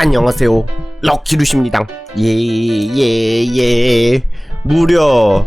안녕하세요. 럭키루시입니다. 예, 예, 예. 무려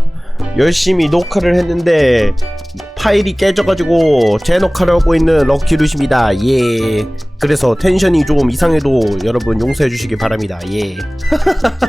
열심히 녹화를 했는데 파일이 깨져가지고 재녹화를 하고 있는 럭키루시입니다. 예. 그래서 텐션이 조금 이상해도 여러분 용서해 주시기 바랍니다. 예.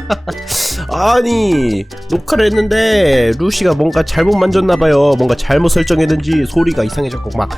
아니 녹화를 했는데 루시가 뭔가 잘못 만졌나봐요. 뭔가 잘못 설정했는지 소리가 이상해졌고 막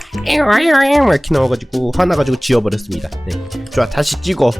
이렇게 나와가지고 화나가지고 지워버렸습니다. 네. 좋아 다시 찍어.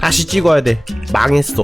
다시 찍어야 돼. 망했어.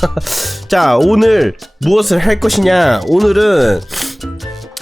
자 오늘 무엇을 할 것이냐? 오늘은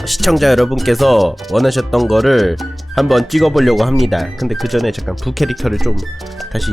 시청자 여러분께서 원하셨던 거를 한번 찍어보려고 합니다. 근데 그 전에 잠깐 부 캐릭터를 좀 다시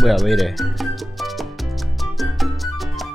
뭐야 왜 이래?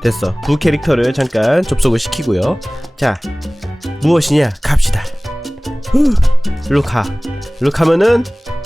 됐어. 부 캐릭터를 잠깐 접속을 시키고요. 자 무엇이냐 갑시다. 일로 가면은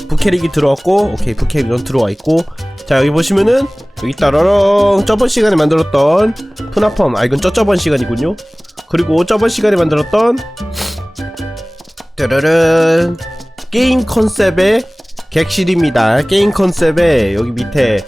부 캐릭이 들어왔고 오케이 부 캐릭 넌 들어와 있고 자 여기 보시면은 여기 따라랑 저번 시간에 만들었던 푸나펌 아 이건 쩌저번 시간이군요. 그리고 저번 시간에 만들었던 따라란 게임 컨셉의 객실입니다. 게임 컨셉에 여기 밑에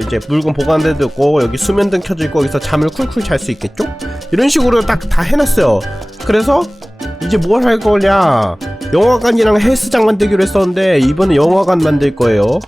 이제 물건 보관대도 있고 여기 수면등 켜져 있고 여기서 잠을 쿨쿨 잘 수 있겠죠? 이런 식으로 딱 다 해놨어요. 그래서 이제 뭘 할 거냐? 영화관이랑 헬스장 만들기로 했었는데 이번에 영화관 만들 거예요.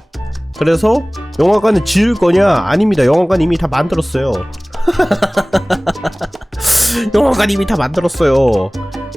그래서 영화관을 지을 거냐? 아닙니다. 영화관 이미 다 만들었어요. 영화관 이미 다 만들었어요.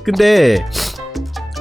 근데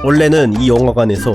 원래는 이 영화관에서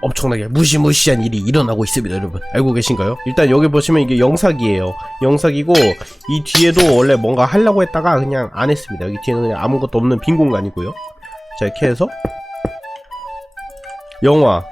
엄청나게 무시무시한 일이 일어나고 있습니다, 여러분. 알고 계신가요? 일단 여기 보시면 이게 영상이에요. 영상이고 이 뒤에도 원래 뭔가 하려고 했다가 그냥 안 했습니다. 여기 뒤에는 그냥 아무것도 없는 빈 공간이고요. 자 이렇게 해서 영화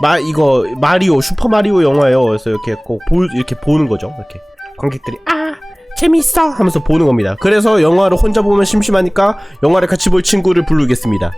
마 이거 마리오 슈퍼 마리오 영화예요. 그래서 이렇게 꼭 보, 이렇게 보는 거죠. 이렇게 관객들이 아 재밌어 하면서 보는 겁니다. 그래서 영화를 혼자 보면 심심하니까 영화를 같이 볼 친구를 부르겠습니다.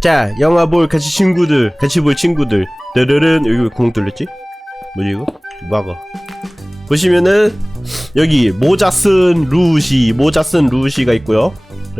자, 영화 볼 같이 친구들, 같이 볼 친구들. 따르른 여기 왜 구멍 뚫렸지? 뭐지 이거? 막아. 보시면은 여기 모자 쓴 루시, 모자 쓴 루시가 있고요.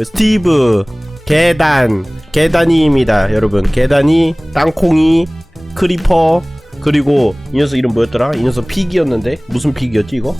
스티브, 계단, 계단이입니다, 여러분. 계단이, 땅콩이, 크리퍼, 그리고 이 녀석 이름 뭐였더라? 이 녀석 픽이었는데 무슨 픽이었지 이거?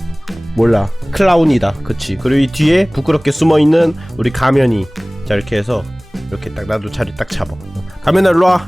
몰라. 클라운이다. 그치. 그리고 이 뒤에 부끄럽게 숨어 있는 우리 가면이. 자 이렇게 해서 이렇게 딱 나도 자리 딱 잡아. 가면아 일로 와.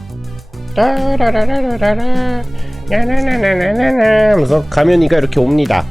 따라라라라라 나나나나나나 하면서 가면이가 이렇게 옵니다.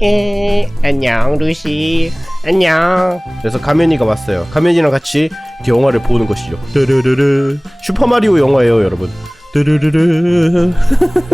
에 안녕 루시 안녕. 그래서 가면이가 왔어요. 가면이랑 같이 이렇게 영화를 보는 것이죠. 따르르르 슈퍼 마리오 영화예요, 여러분. 따르르르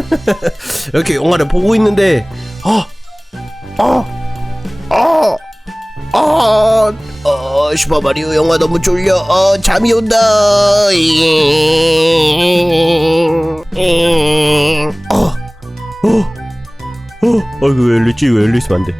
이렇게 영화를 보고 있는데 아, 아, 아, 아, 어, 슈퍼 마리오 영화 너무 졸려. 어, 잠이 온다. 어, 어, 어, 어이구 왜 열리지? 왜 열리면 안 돼?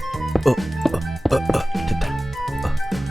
어, 어, 어, 어, 됐다.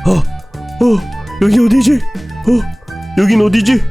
어, 어, 어, 여기 어디지? 어, 여긴 어디지?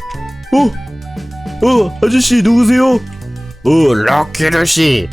어, 어, 아저씨 누구세요? 어, 럭키루시.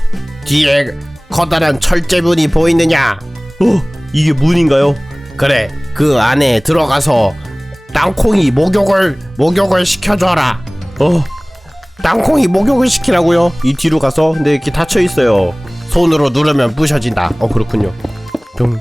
뒤에 커다란 철제문이 보이느냐? 어, 이게 문인가요? 그래, 그 안에 들어가서 땅콩이 목욕을 목욕을 시켜줘라. 어, 땅콩이 목욕을 시키라고요? 이 뒤로 가서 근데 이렇게 닫혀 있어요. 손으로 누르면 부셔진다. 어, 그렇군요. 뿅.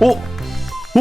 어, 어,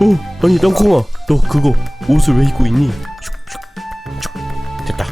어, 아니 땅콩아, 너 그거 옷을 왜 입고 있니? 슉, 슉, 슉. 됐다.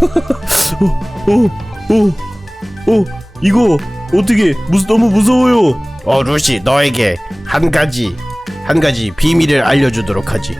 어, 어, 어, 어, 이거 어떻게 무 너무 무서워요. 어, 루시, 너에게 한 가지 한 가지 비밀을 알려주도록 하지.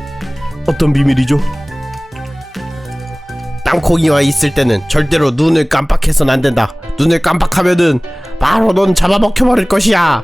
어떤 비밀이죠? 땅콩이와 있을 때는 절대로 눈을 깜빡해선 안 된다. 눈을 깜빡하면은 바로 넌 잡아먹혀 버릴 것이야.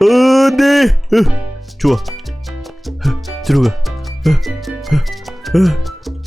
어, 네. 어, 좋아. 어, 들어가. 어, 어,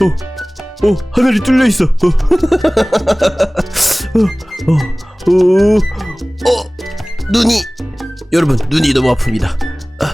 어, 어, 어, 하늘이 뚫려 있어. 어. 어, 어, 어, 어, 눈이 여러분 눈이 너무 아픕니다. 어,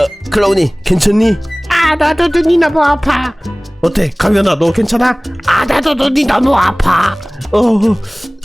어, 클라우니 괜찮니? 아 나도 눈이 너무 아파 어때? 가면아 너 괜찮아? 아 나도 눈이 너무 아파 어,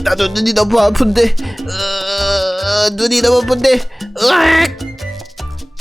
나도 눈이 너무 아픈데, 어, 눈이 너무 아픈데, 으악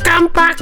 깜빡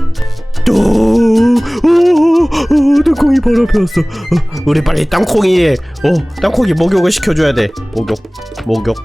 오, 오, 오, 땅콩이 바로 앞에 왔어. 어, 우리 빨리 땅콩이에 어 땅콩이 목욕을 시켜줘야 돼. 목욕, 목욕,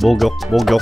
목욕, 목욕,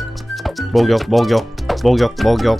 목욕, 목욕, 목욕, 목욕.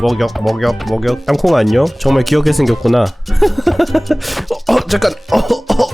목욕 목욕 목욕. 땅콩 안녕 정말 귀엽게 생겼구나. 어, 어 잠깐. 어 어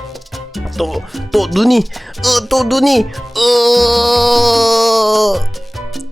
또 또 눈이. 어, 또 눈이. 어.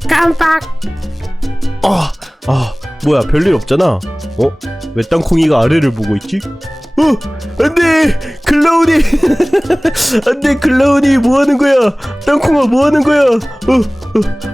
깜빡 아, 아, 뭐야, 별일 없잖아. 어? 왜 땅콩이가 아래를 보고 있지? 어, 안 돼! 클라우니! 안 돼, 클라우니! 뭐 하는 거야? 땅콩아, 뭐 하는 거야? 어, 어,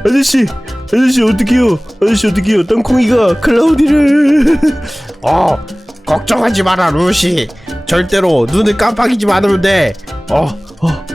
아저씨! 아저씨, 어떡해요? 아저씨, 어떡해요? 땅콩이가 클라우디를. 어 걱정하지 마라 루시 절대로 눈을 깜빡이지 않으면 돼 어, 어,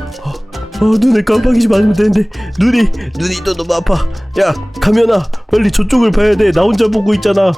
어, 어, 눈을 깜빡이지 않으면 되는데, 눈이, 눈이 또 너무 아파. 야, 가면아, 빨리 저쪽을 봐야 돼. 나 혼자 보고 있잖아.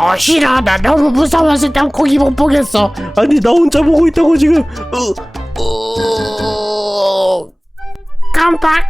어 싫어 나 너무 무서워서 땅콩이 못 보겠어 아니, 나 혼자 보고 있다고 지금. 어, 어, 깜빡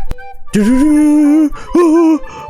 뚜루루, 어,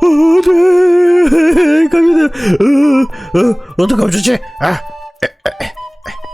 어, 네, 갑니다. 어, 어, 어떡하면 좋지? 아, 에, 에, 에, 에,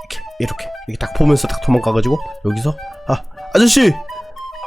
이렇게, 이렇게, 이렇게 딱 보면서 딱 도망가가지고, 여기서, 아, 아저씨!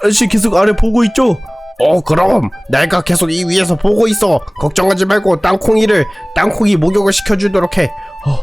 아저씨 계속 아래 보고 있죠? 어 그럼 내가 계속 이 위에서 보고 있어 걱정하지 말고 땅콩이를 땅콩이 목욕을 시켜주도록 해 어, 어,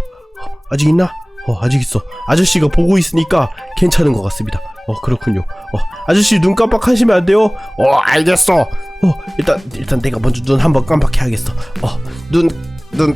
아직 있나? 어, 아직 있어. 아저씨가 보고 있으니까 괜찮은 것 같습니다. 어, 그렇군요. 어, 아저씨 눈 깜빡하시면 안 돼요. 어 알겠어 어, 일단, 일단 내가 먼저 눈 한번 깜빡해야겠어. 어, 눈, 눈,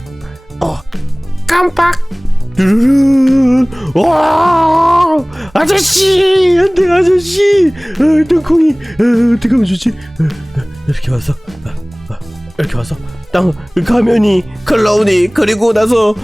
어, 깜빡 와, 아저씨, 안 돼, 아저씨, 어, 땅콩이, 어, 어떻게 하면 좋지? 어, 어, 이렇게 와서, 이렇게 와서, 땅, 가면이, 클라우니, 그리고 나서, 어,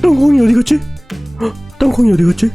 땅콩이 어디 갔지? 어, 땅콩이 어디 갔지?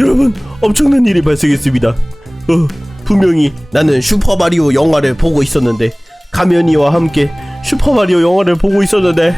여러분, 엄청난 일이 발생했습니다. 어, 분명히 나는 슈퍼 마리오 영화를 보고 있었는데, 가면이와 함께 슈퍼마리오 영화를 보고 있었는데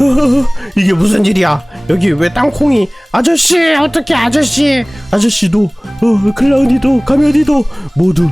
어, 이게 무슨 일이야? 여기 왜 땅콩이 아저씨 어떻게 아저씨? 아저씨도 어, 클라우니도 가면이도 모두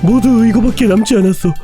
모두 이거밖에 남지 않았어. 어,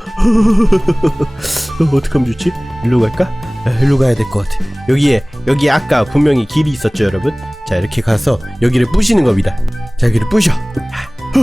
어떡하면 좋지? 일로 갈까? 아, 일로 가야 될 것 같아. 여기에 여기에 아까 분명히 길이 있었죠 여러분? 자 이렇게 가서 여기를 부시는 겁니다. 자 여기를 부셔. 어,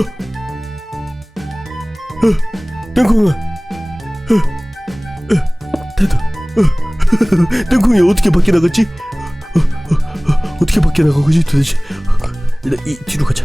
어, 땅콩아 다도 땅콩이 어떻게 밖에 나갔지? 어떻게 밖에 나간 거지 도대체? 이 뒤로 가자.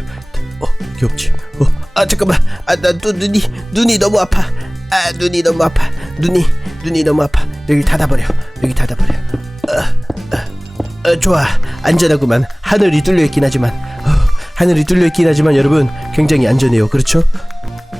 어 귀엽지. 어, 아 잠깐만. 아 나또 눈이 눈이 너무 아파. 아 눈이 너무 아파. 눈이 눈이 너무 아파. 여기 닫아버려. 여기 닫아버려. 어, 어, 어, 좋아. 안전하구만. 하늘이 뚫려 있긴 하지만 어, 하늘이 뚫려 있긴 하지만 여러분 굉장히 안전해요. 그렇죠?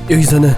여기서는 아,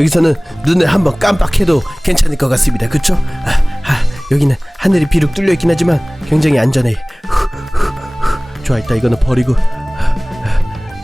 여기서는 눈을 한번 깜빡해도 괜찮을 것 같습니다. 그쵸? 아, 아, 여기는 하늘이 비록 뚫려 있긴 하지만 굉장히 안전해. 후, 후, 후. 좋아, 일단 이거는 버리고.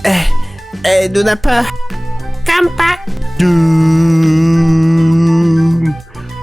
에, 에, 눈 아파. 깜빡 음,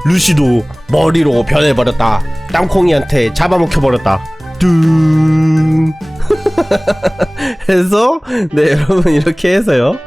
루시도 머리로 변해버렸다. 땅콩이한테 잡아먹혀버렸다. 뚱. 해서 네 여러분 이렇게 해서요.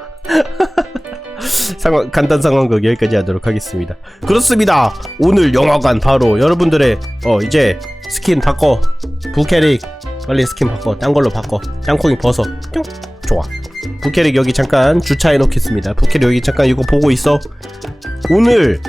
상황 간단 상황극 여기까지 하도록 하겠습니다. 그렇습니다. 오늘 영화관 바로 여러분들의 어 이제 스킨 바꿔 부캐릭 빨리 스킨 바꿔 딴 걸로 바꿔 땅콩이 벗어 뿅 좋아 부캐릭 여기 잠깐 주차해 놓겠습니다. 부캐릭 여기 잠깐 이거 보고 있어. 오늘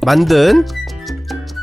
만든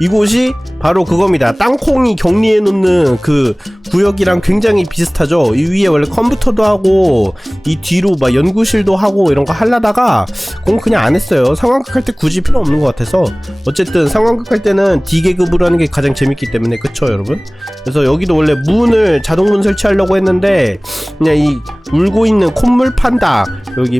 이곳이 바로 그겁니다. 땅콩이 격리해 놓는 그 구역이랑 굉장히 비슷하죠. 이 위에 원래 컴퓨터도 하고 이 뒤로 막 연구실도 하고 이런 거 하려다가 그건 그냥 안 했어요. 상황극 할 때 굳이 필요 없는 것 같아서 어쨌든 상황극 할 때는 D 계급으로 하는 게 가장 재밌기 때문에 그쵸 여러분? 그래서 여기도 원래 문을 자동문 설치하려고 했는데 그냥 이 울고 있는 콧물 판다 여기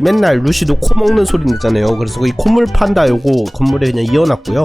맨날 루시도 코 먹는 소리 나잖아요. 그래서 이 콧물 판다 요거 건물에 그냥 이어놨고요.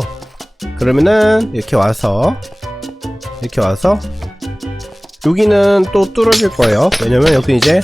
그러면은 이렇게 와서 이렇게 와서 여기는 또 뚫어질 거예요. 왜냐면 여기 이제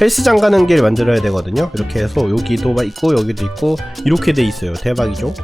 헬스장 가는 길 만들어야 되거든요. 이렇게 해서 여기도 막 있고 여기도 있고 이렇게 돼 있어요. 대박이죠?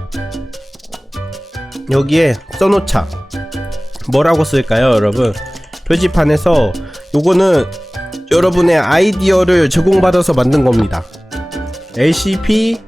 여기에 써놓자. 뭐라고 쓸까요 여러분? 표지판에서 요거는 여러분의 아이디어를 제공받아서 만든 겁니다. LCP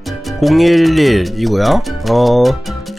011 이고요. 어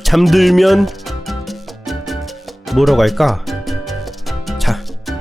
잠들면 뭐라고 할까?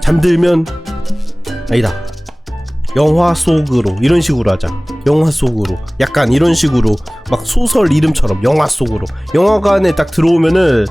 자, 잠들면 아니다. 영화 속으로 이런 식으로 하자. 영화 속으로 약간 이런 식으로 막 소설 이름처럼 영화 속으로 영화관에 딱 들어오면은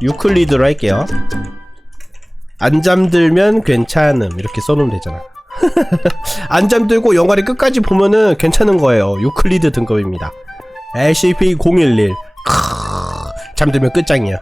유클리드로 할게요. 안 잠들면 괜찮음 이렇게 써놓으면 되잖아. 안 잠들고 영화를 끝까지 보면은 괜찮은 거예요. 유클리드 등급입니다. SCP-011 잠들면 끝장이야.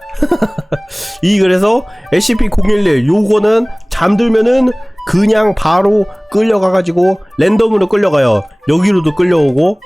이 그래서 SCP-011 요거는 잠들면은 그냥 바로 끌려가가지고 랜덤으로 끌려가요. 여기로도 끌려오고.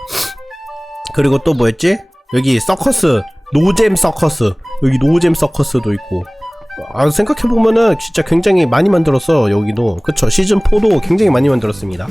그리고 또 뭐였지? 여기 서커스 노잼 서커스. 여기 노잼 서커스도 있고. 아 생각해보면은 진짜 굉장히 많이 만들었어 여기도. 그쵸? 시즌4도 굉장히 많이 만들었습니다.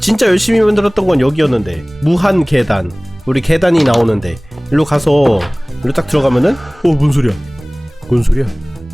진짜 열심히 만들었던 건 여기였는데. 무한 계단. 우리 계단이 나오는데. 일로 가서 일로 딱 들어가면은? 어 뭔 소리야? 뭔 소리야?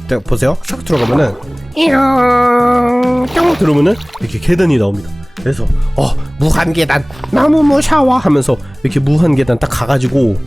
딱 보세요. 샥 들어가면은? 이야 뿅 들어오면은 이렇게 계단이 나옵니다. 그래서 어 무한 계단 너무 무서워 하면서 이렇게 무한 계단 딱 가가지고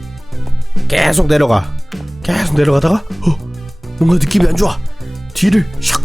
계속 내려가. 계속 내려가다가 어 뭔가 느낌이 안 좋아. 뒤를 샥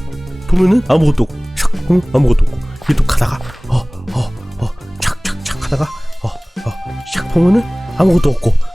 보면은 아무것도 없고 샥 보면 아무것도 없고 이게 또 가다가 어어어착착착 하다가 어어샥 보면은 아무것도 없고. 아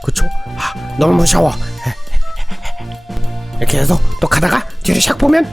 너무 무서워. 이렇게 해서 또 가다가 뒤를 샥 보면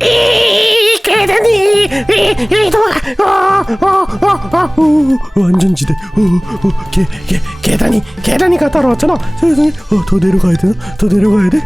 이 계단이 이 도망가 어어어어 완전지대. 어어계 계, 계단이 계단이가 따라왔잖아. 세상에. 어 더 내려가야 되나? 더 내려가야 돼?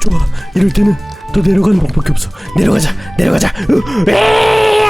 좋아. 이럴 때는 더 내려가는 방법밖에 없어. 내려가자 내려가자. 어,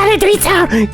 안에도 있어 게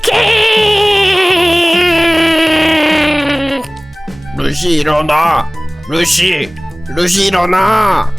루시 일어나. 루시 루시 일어나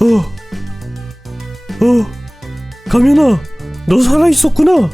어, 어, 가면아, 너 살아 있었구나.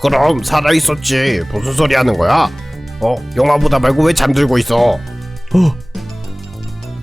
그럼 살아있었지 무슨 소리 하는 거야? 어 영화 보다 말고 왜 잠들고 있어 어,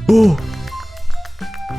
어,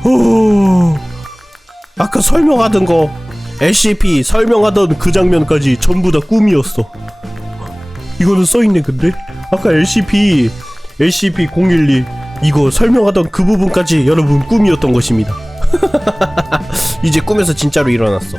어. 아까 설명하던 거, SCP 설명하던 그 장면까지 전부 다 꿈이었어. 이거는 써있네, 근데? 아까 LCP, SCP-012, 이거 설명하던 그 부분까지 여러분 꿈이었던 것입니다. 이제 꿈에서 진짜로 일어났어.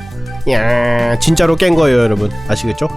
야, 진짜로 깬 거예요, 여러분. 아시겠죠?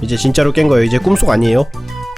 이제 진짜로 깬 거예요. 이제 꿈속 아니에요.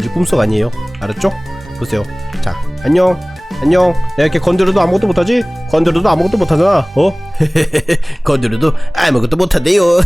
이제 꿈속 아니에요. 알았죠? 보세요. 자, 안녕. 안녕. 내가 이렇게 건드려도 아무것도 못하지? 건드려도 아무것도 못하잖아. 어? 건드려도 아무것도 못한대요.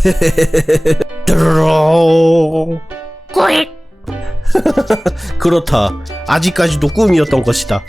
뚜루롱. 꾸익 그렇다. 아직까지도 꿈이었던 것이다.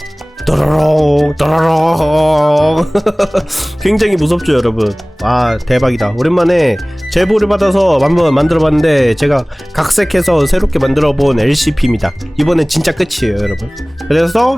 또로롱 또로롱. 굉장히 무섭죠 여러분. 아 대박이다. 오랜만에 제보를 받아서 한번 만들어봤는데 제가 각색해서 새롭게 만들어본 LCP입니다. 이번엔 진짜 끝이에요 여러분. 그래서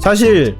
사실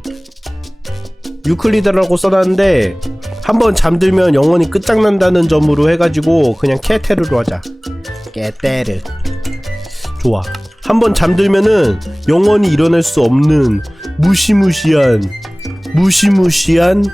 유클리드라고 써놨는데 한번 잠들면 영원히 끝장난다는 점으로 해가지고 그냥 케테르로 하자. 케테르. 좋아. 한번 잠들면은 영원히 일어날 수 없는 무시무시한 무시무시한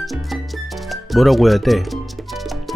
뭐라고 해야 돼?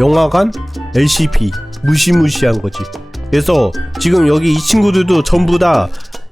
영화관 LCP 무시무시한 거지. 그래서 지금 여기 이 친구들도 전부 다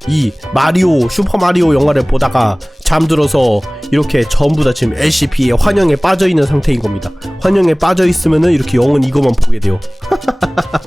이 마리오 슈퍼 마리오 영화를 보다가 잠들어서 이렇게 전부 다 지금 LCP에 환영에 빠져 있는 상태인 겁니다. 환영에 빠져 있으면은 이렇게 영원히 이것만 보게 돼요.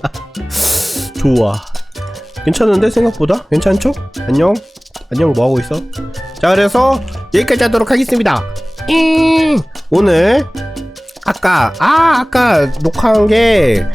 좋아. 괜찮은데 생각보다 괜찮죠? 안녕 안녕 뭐 하고 있어? 자 그래서 여기까지 하도록 하겠습니다. 잉! 오늘 아까 아 아까 녹화한 게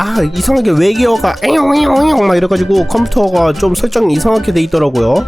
아 이상하게 외계어가 에용에용에용 막 이래가지고 컴퓨터가 좀 설정이 이상하게 돼 있더라고요.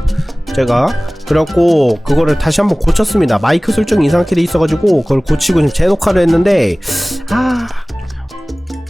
제가 그래갖고 그거를 다시 한번 고쳤습니다. 마이크 설정이 이상하게 돼 있어가지고 그걸 고치고 좀 재녹화를 했는데 아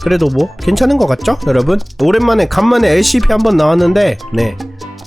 그래도 뭐 괜찮은 것 같죠 여러분? 오랜만에 간만에 LCP 한번 나왔는데 네.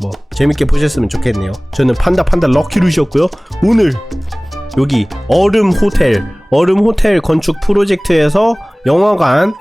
뭐 재밌게 보셨으면 좋겠네요. 저는 판다 판다 럭키루시였고요. 오늘 여기 얼음 호텔 얼음 호텔 건축 프로젝트에서 영화관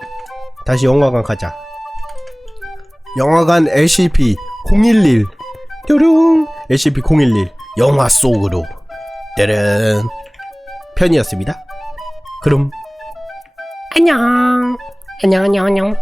다시 영화관 가자. 영화관 LCP 011 뾰룡 LCP 011 영화 속으로. 따른 편이었습니다. 그럼. 안녕 안녕 안녕. 안녕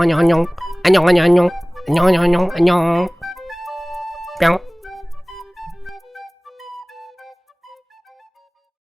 안녕 안녕. 안녕 안녕 안녕. 안녕 안녕 안녕 안녕. 뿅.